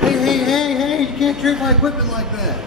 Hey, hey, hey, hey, you can't treat my equipment like that.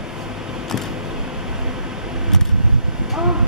Oh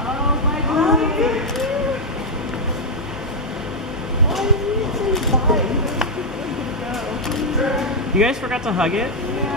Oh my god. You guys forgot to hug it? Yeah.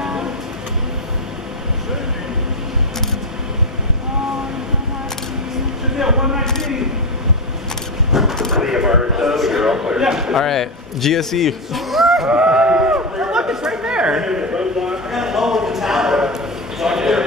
All. Right, GSE. Oh, look, it's right there. I gotta the tower so I.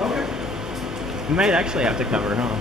Okay. Might actually have to cover, huh?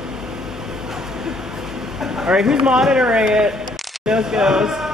All right, who's monitoring it? Goes, goes.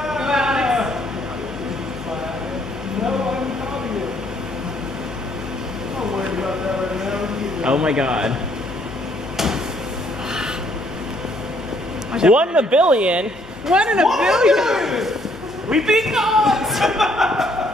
Oh my god. One in a billion. One in a billion. We beat gods. Oh!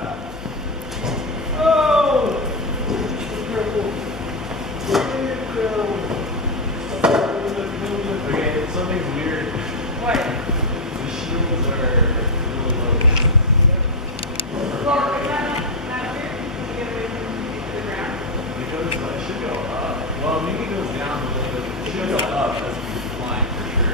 Well, maybe it goes down a little bit. It should go up.